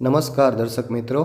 નમસ્કાર દર્શક મિત્રો.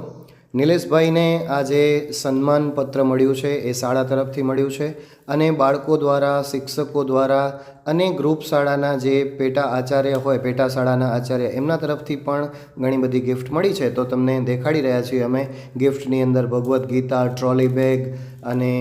નિલેશભાઈને આજે સન્માનપત્ર મળ્યું છે, એ શાળા તરફથી મળ્યું છે અને બાળકો દ્વારા, શિક્ષકો દ્વારા અને ગ્રુપ શાળાના જે પેટા આચાર્ય હોય, પેટા શાળાના આચાર્ય, એમના તરફથી પણ ઘણી બધી ગિફ્ટ મળી છે. તો તમને દેખાડી રહ્યા છીએ અમે ગિફ્ટની અંદર ભગવદ્ ગીતા ટ્રોલી બેગ અને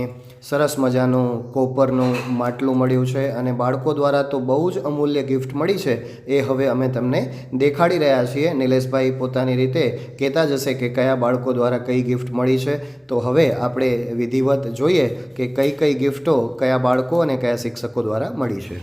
સરસ મજાનું કોપરનું માટલું મળ્યું છે અને બાળકો દ્વારા તો બહુ જ અમૂલ્ય ગિફ્ટ મળી છે. એ હવે અમે તમને દેખાડી રહ્યા છીએ. નિલેશભાઈ પોતાની રીતે કહેતા જ હશે કે કયા બાળકો દ્વારા કઈ ગિફ્ટ મળી છે. તો હવે આપણે વિધિવત જોઈએ કે કઈ કઈ ગિફ્ટો કયા બાળકો અને કયા શિક્ષકો દ્વારા મળી છે.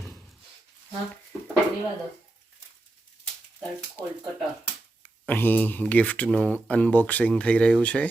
અહીં ગિફ્ટનું અનબોક્સિંગ થઈ રહ્યું છે.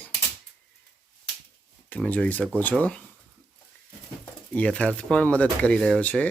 તમે જોઈ શકો છો. યથાર્થ પણ મદદ કરી રહ્યો છે.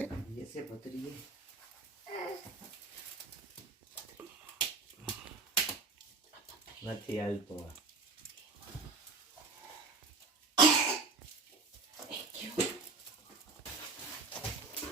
નથી હાલતો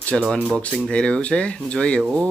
ચલો અનબોક્સિંગ થઈ રહ્યું છે. જોઈએ. ઓ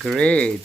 ગ્રેટ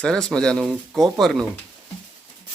સરસ મજાનું કોપરનું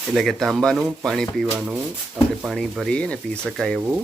એટલે કે તાંબાનું પાણી પીવાનું. આપણે પાણી ભરી અને પી શકાય એવું.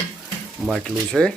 માટલું છે.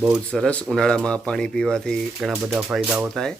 બહુ જ સરસ. ઉનાળામાં પાણી પીવાથી ઘણા બધા ફાયદાઓ થાય.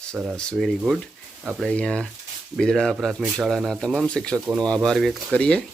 સરસ. વેરી ગુડ આપણે અહીંયા બિદડા પ્રાથમિક શાળાના તમામ શિક્ષકોનો આભાર વ્યક્ત કરીએ.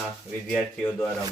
હા વિદ્યાર્થીઓ દ્વારા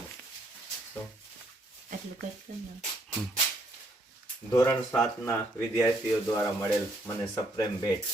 ધોરણ સાતના વિદ્યાર્થીઓ દ્વારા મળેલ મને સપ્રેમ ભેટ.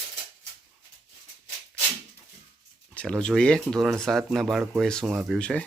ચાલો જોઈએ ધોરણ સાતના બાળકોએ શું આપ્યું છે.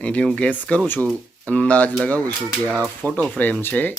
અહીંથી હું ગેસ કરું છું અંદાજ લગાવું છું કે આ ફોટો ફ્રેમ છે.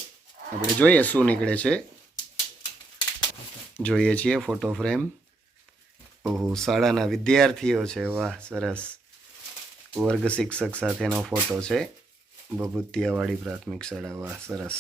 આપણે જોઈએ શું નીકળે છે. જોઈએ છીએ ફોટો ફ્રેમ. ઓહો, શાળાના વિદ્યાર્થીઓ છે. વાહ, સરસ. વર્ગ શિક્ષક સાથેનો ફોટો છે. ભભૂતિયાવાડી પ્રાથમિક શાળા. વાહ, સરસ.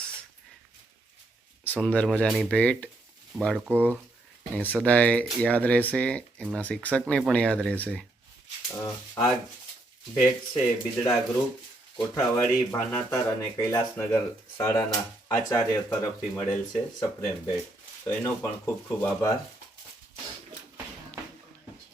સુંદર મજાની ભેટ બાળકો એ સદાય યાદ રહેશે, એમના શિક્ષકને પણ યાદ રહેશે. આ ભેટ છે બિદડા ગ્રુપ. કોઠાવાડી, ભાનાતર અને કૈલાસનગર શાળાના આચાર્ય તરફથી મળેલ છે સપ્રેમ ભેટ તો એનો પણ ખૂબ ખૂબ આભાર.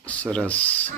સરસ.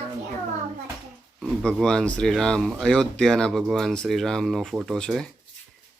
ભગવાન શ્રી રામ અયોધ્યાના ભગવાન શ્રી રામનો ફોટો છે.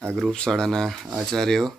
આ ગ્રુપ શાળાના આચાર્યો,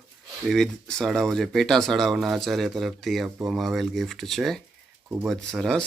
વિવિધ શાળાઓ જે પેટા શાળાઓના આચાર્ય તરફથી આપવામાં આવેલ ગિફ્ટ છે. ખૂબ જ સરસ.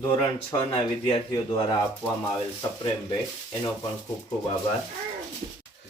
ધોરણ છ ના વિદ્યાર્થીઓ દ્વારા આપવામાં આવેલ સપ્રેમ બેગ એનો પણ ખૂબ ખૂબ આભાર.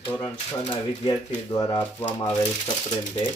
ધોરણ છ ના વિદ્યાર્થીઓ દ્વારા આપવામાં આવેલ સપ્રેમ બેગ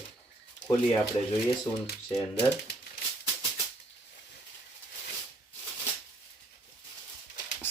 ખોલી આપણે જોઈએ શું છે અંદર.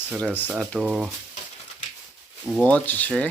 સરસ. આ તો વોચ છે.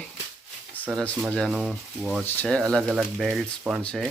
સરસ મજાનું વોચ છે. અલગ અલગ બેલ્ટ્સ પણ છે.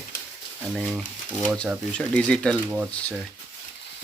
અને વોચ આપ્યું છે. ડિજિટલ વોચ છે.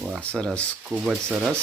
વાહ સરસ. ખૂબ જ સરસ.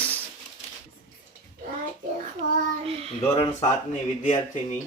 ધોરણ સાતની વિદ્યાર્થીની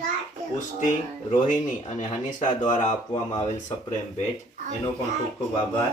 પુષ્ટિ રોહિણી અને હનીસા દ્વારા આપવામાં આવેલ સપ્રેમ ભેટ. એનો પણ ખૂબ ખૂબ આભાર.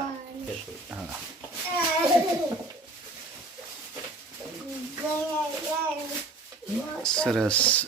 સરસ.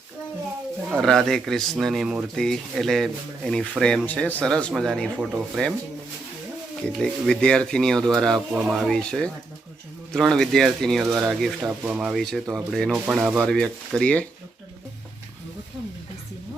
રાધે કૃષ્ણની મૂર્તિ એટલે એની ફ્રેમ છે. સરસ મજાની ફોટો ફ્રેમ. કેટલીક વિદ્યાર્થિનીઓ દ્વારા આપવામાં આવી છે. ત્રણ વિદ્યાર્થિનીઓ દ્વારા ગિફ્ટ આપવામાં આવી છે. તો આપણે એનો પણ આભાર વ્યક્ત કરીએ.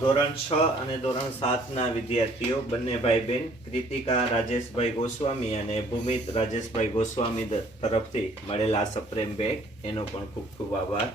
ધોરણ છ અને ધોરણ સાતના વિદ્યાર્થીઓ બંને ભાઈ બહેન કૃતિકા રાજેશભાઈ ગોસ્વામી અને ભૂમિત રાજેશભાઈ ગોસ્વામી તરફથી મળેલા સપ્રેમ બેગ. એનો પણ ખૂબ ખૂબ આભાર.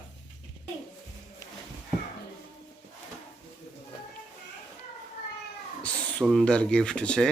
સુંદર ગિફ્ટ છે.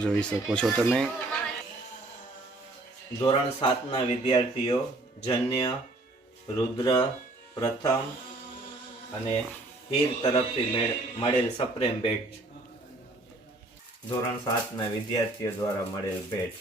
જોઈ શકો છો તમે. ધોરણ સાતના વિદ્યાર્થીઓ, જન્ય, રુદ્ર, પ્રથમ અને હીર તરફથી મેળ- મળેલ સપ્રેમ ભેટ ધોરણ સાતના વિદ્યાર્થીઓ દ્વારા મળેલ ભેટ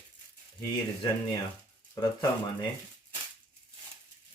હીર, જન્ય, પ્રથમ અને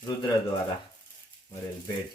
રુદ્ર દ્વારા મળેલ ભેટ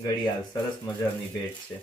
ઘડિયાળ સરસ મજાની ભેટ છે.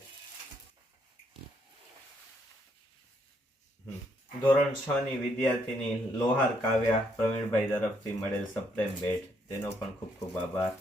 હમ. ધોરણ છ ની વિદ્યાર્થીની લોહાર કાવ્યા પ્રવીણભાઈ તરફથી મળેલ સપ્રેમ ભેટ. તેનો પણ ખૂબ ખૂબ આભાર.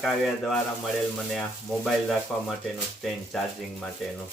કાવ્યા દ્વારા મળેલ મને આ મોબાઈલ રાખવા માટેનું સ્ટેન્ડ ચાર્જિંગ માટેનું.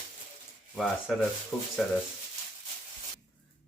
વાહ, સરસ, ખૂબ સરસ.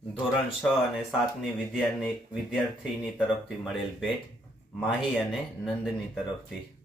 ધોરણ છ અને સાતની વિદ્યાની વિદ્યાર્થીની તરફથી મળેલ ભેટ માહી અને નંદની તરફથી.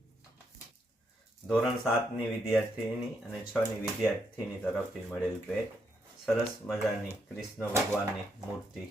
ધોરણ સાતની વિદ્યાર્થીની અને છ ની વિદ્યાર્થીની તરફથી મળેલ ભેટ. સરસ મજાની કૃષ્ણ ભગવાનની મૂર્તિ.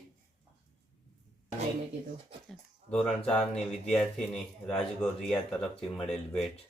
ધોરણ ચારની વિદ્યાર્થીની રાજગોર રિયા તરફથી મળેલ ભેટ.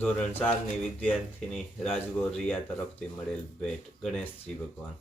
ધોરણ ચારની વિદ્યાર્થીની રાજગોર રિયા તરફથી મળેલ ભેટ. ગણેશજી ભગવાન.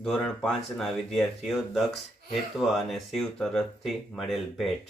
ધોરણ પાંચના વિદ્યાર્થીઓ દક્ષ હેત્વ અને શિવ તરફથી મળેલ ભેટ.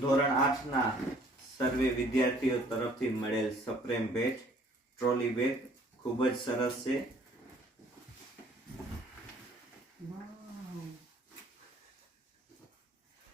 ધોરણ આઠના સર્વે વિદ્યાર્થીઓ તરફથી મળેલ સપ્રેમ ભેટ, ટ્રોલી બેગ ખૂબ જ સરસ છે.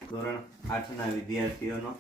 ધોરણ આઠના વિદ્યાર્થીઓનો